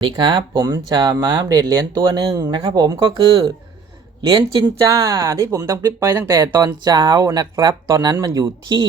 สวัสดีครับ ผมจะมาอัปเดตเหรียญตัวหนึ่งนะครับผมก็คือเหรียญจินจ้าที่ผมทำคลิปไปตั้งแต่ตอนเช้านะครับ ตอนนั้นมันอยู่ที่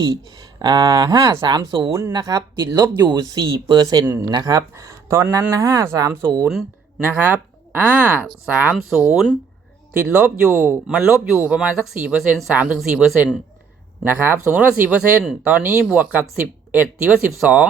อ่าห้าสามศูนย์นะครับติดลบอยู่สี่เปอร์เซ็นต์นะครับตอนนั้นห้าสามศูนย์นะครับอ่าสามศูนย์ติดลบอยู่มันลบอยู่ประมาณสักสี่เปอร์เซ็นต์สามถึงสี่เปอร์เซ็นต์นะครับสมมติว่าสี่เปอร์เซ็นต์ตอนนี้บวกกับสิบเอ็ดถือว่าสิบสอง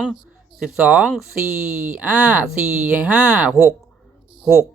สิบสองสี่ห้าสี่ห้าหกหก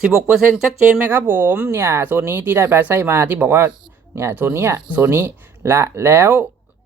สิบหกเปอร์เซ็นชัดเจนไหมครับผมเนี่ยโซนนี้ที่ได้ปลายไส้มาที่บอกว่าเนี่ยโซนนี้โซนนี้ละแล้ว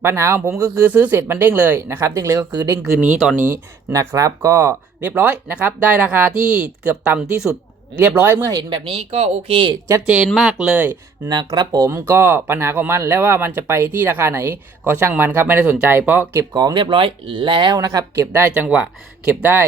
ปัญหาของผมก็คือซื้อเสร็จมันเด้งเลยนะครับเด้งเลยก็คือเด้งคืนนี้ตอนนี้นะครับ ก็เรียบร้อยนะครับ ได้ราคาที่เกือบต่ำที่สุด เรียบร้อยเมื่อเห็นแบบนี้ก็โอเคชัดเจนมากเลยนะครับผมก็ปัญหาของมันแล้วว่ามันจะไปที่ราคาไหน ก็ช่างมันครับไม่ได้สนใจ เพราะเก็บของเรียบร้อยแล้วนะครับ เก็บได้จังหวะ เก็บได้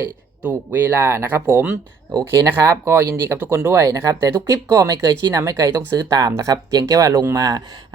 ถูกเวลานะครับผมโอเคนะครับก็ยินดีกับทุกคนด้วยนะครับ แต่ทุกคลิปก็ไม่เคยชี้นำไม่เคยต้องซื้อตามนะครับ เพียงแค่ว่าลงมา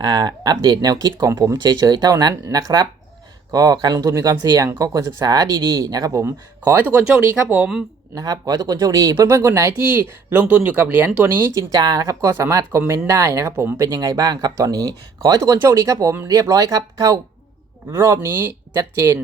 อ่าอัปเดตแนวคิดของผมเฉยๆเท่านั้นนะครับ ก็การลงทุนมีความเสี่ยงก็ควรศึกษาดีๆนะครับผมขอให้ทุกคนโชคดีครับผมนะครับขอให้ทุกคนโชคดี เพื่อนๆคนไหนที่ลงทุนอยู่กับเหรียญตัวนี้จินจานะครับก็สามารถคอมเมนต์ได้นะครับผมเป็นยังไงบ้างครับตอนนี้ ขอให้ทุกคนโชคดีครับผมเรียบร้อยครับ เข้ารอบนี้ชัดเจน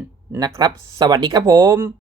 นะครับ สวัสดีครับผม